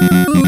Música